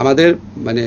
আমাদের মানে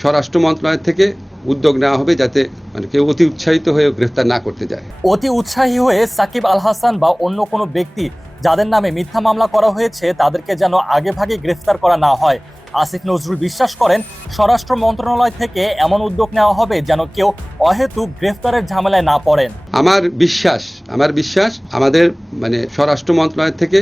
স্বরাষ্ট্র মন্ত্রণালয় থেকে উদ্যোগ নেওয়া হবে যাতে মানে কেউ অতি উৎসাহিত হয়ে গ্রেফতার না করতে যায়। অতি উৎসাহী হয়ে সাকিব আল হাসান বা অন্য কোনো ব্যক্তি যাদের নামে মিথ্যা মামলা করা হয়েছে তাদেরকে যেন আগেভাগে গ্রেফতার করা না হয়। আসিফ নজরুল বিশ্বাস করেন স্বরাষ্ট্র মন্ত্রণালয় থেকে এমন উদ্যোগ নেওয়া হবে যেন কেউ অহেতুক গ্রেফতারের ঝামেলায় না পড়েন। আমার বিশ্বাস আমার বিশ্বাস আমাদের মানে স্বরাষ্ট্র মন্ত্রণালয় থেকে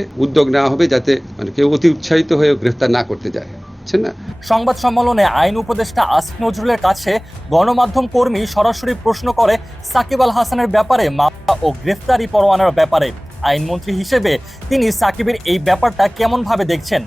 উদ্যোগ নেওয়া হবে যাতে মানে কেউ অতি উৎসাহিত হয়ে গ্রেফতার না করতে যায়। বুঝছেন না। সংবাদ সম্মেলনে আইন উপদেষ্টা আসিফ নজরুলের কাছে গণমাধ্যম কর্মী সরাসরি প্রশ্ন করে সাকিব আল হাসানের ব্যাপারে মামলা ও গ্রেফতারি পরোয়ানার ব্যাপারে। আইনমন্ত্রী হিসেবে তিনি সাকিবের এই ব্যাপারটা কেমনভাবে দেখছেন?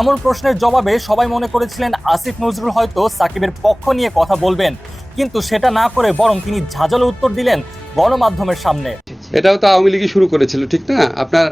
এমন প্রশ্নের জবাবে সবাই মনে করেছিলেন আসিফ নজরুল হয়তো সাকিবের পক্ষ নিয়ে কথা বলবেন কিন্তু সেটা না করে বরং তিনি ঝাঁঝালো উত্তর দিলেন গণমাধ্যমের সামনে। এটাও তো আওয়ামী লীগই শুরু করেছিল ঠিক না? আপনার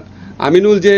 আমিনুল যে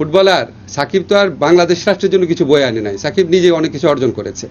ফুটবলার সাকিব তো আর বাংলাদেশ রাষ্ট্রের জন্য কিছু বয়ে আনে নাই। সাকিব নিজে অনেক কিছু অর্জন করেছে।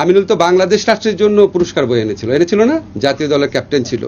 আমিনুল তো বাংলাদেশ রাষ্ট্রের জন্য পুরস্কার বয়ে এনেছিল। এনেছিল না? জাতীয় দলের ক্যাপ্টেন ছিল।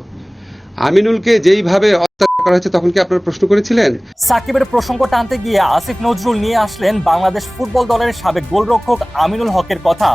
আমিনুলকে যেইভাবে অত্যাচার করা হয়েছে, তখন কি আপনারা প্রশ্ন করেছিলেন? সাকিবের প্রসঙ্গ টানতে গিয়ে আসিফ নজরুল নিয়ে আসলেন বাংলাদেশ ফুটবল দলের সাবেক গোলরক্ষক আমিনুল হকের কথা।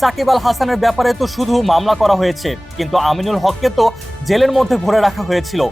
সাকিব আল হাসানের ব্যাপারে তো শুধু মামলা করা হয়েছে, কিন্তু আমিনুল হককে তো জেলের মধ্যে ভরে রাখা হয়েছিল।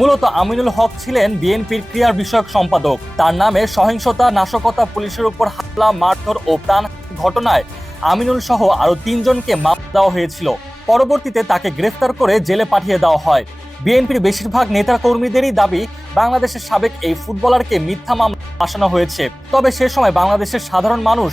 মূলত আমিনুল হক ছিলেন বিএনপির ক্রিয়ার বিষয়ক সম্পাদক। তার নামে সহিংসতা, নাশকতা, পুলিশের উপর হামলা, মারধর ও প্রাণ ঘটনায় আমিনুল সহ আরও তিনজনকে মাপ দেওয়া হয়েছিল। পরবর্তীতে তাকে গ্রেফতার করে জেলে পাঠিয়ে দেওয়া হয়। বিএনপির বেশিরভাগ নেতা কর্মীদেরই দাবি, বাংলাদেশের সাবেক এই ফুটবলারকে মিথ্যা মামলা আসানো হয়েছে। তবে সে সময় বাংলাদেশের সাধারণ মানুষ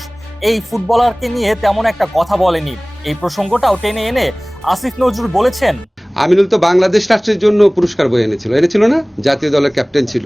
এই ফুটবলারকে নিয়ে তেমন একটা কথা বলেনি। এই প্রসঙ্গটাও টেনে এনে আসিফ নজরুল বলেছেন আমিনুল তো বাংলাদেশ রাষ্ট্রের জন্য পুরস্কার বয়ে এনেছিল। এনেছিল না? জাতীয় দলের ক্যাপ্টেন ছিল।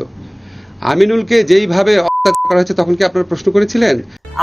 আমিনুলকে যেইভাবে অত্যাচার করা হয়েছে তখন কি আপনারা প্রশ্ন করেছিলেন?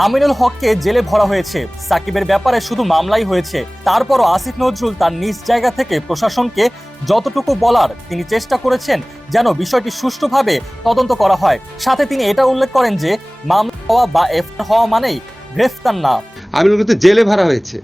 আমিনুল হককে জেলে ভরা হয়েছে। সাকিবের ব্যাপারে শুধু মামলাই হয়েছে। তারপরও আসিফ নজরুল তার নিজ জায়গা থেকে প্রশাসনকে যতটুকু বলার তিনি চেষ্টা করেছেন যেন বিষয়টি সুষ্ঠুভাবে তদন্ত করা হয়। সাথে তিনি এটা উল্লেখ করেন যে মামলা হওয়া বা এফআইআর হওয়া মানেই গ্রেফতার না। আমিনুলকে তো জেলে ভরা হয়েছে।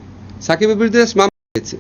সাকিবের বিরুদ্ধে মামলা হয়েছে।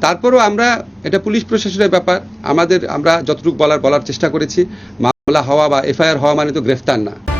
তারপরও আমরা, এটা পুলিশ প্রশাসনের ব্যাপার, আমাদের, আমরা যতটুকু বলার বলার চেষ্টা করেছি, মামলা হওয়া বা এফআইআর হওয়া মানে তো গ্রেফতার না।